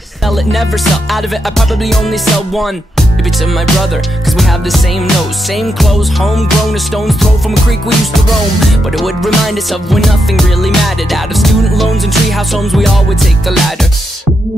Sell it, never sell out of it. I probably only sell one. Maybe to my brother, cause we have the same nose, same clothes, homegrown, a stone's throw from a creek we used to roam. But it would remind us of when nothing really mattered. Out of student loans and treehouse homes, we all would take the ladder.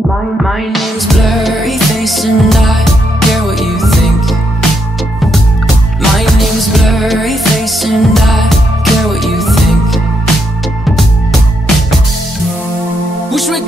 My, my name's Blurry Face and I care what you think. My name's Blurry Face and I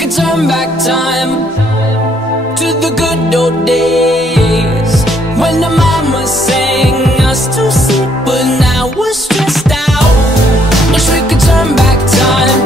could turn back time to the good old days when the mama sang us to sleep, but now we're stressed out. Wish we could turn back time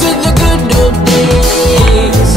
to the good old days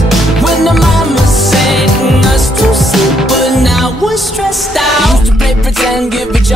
when the mama sang us to sleep, but now we're stressed out. Used to play pretend, give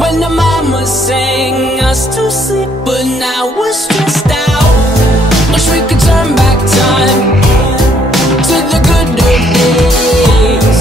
when the mama sang us to sleep, but now we're stressed out. Wish we could turn back time to the good old days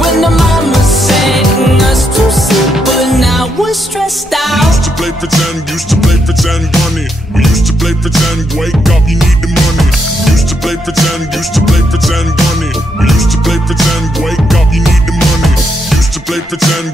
when the mama sang us to sleep, but now we're stressed out. Used to play pretend, used to play pretend bunny. We used to play pretend, wake up, you need the money. Used to play pretend, used to play pretend bunny. We used to play pretend, wake up, you need the money. Used to play pretend,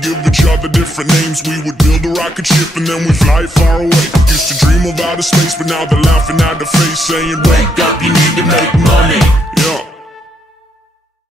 other different names. We would build a rocket ship and then we'd fly far away. Used to dream of outer space, but now they're laughing at the face, saying, Wake up, you need to make money.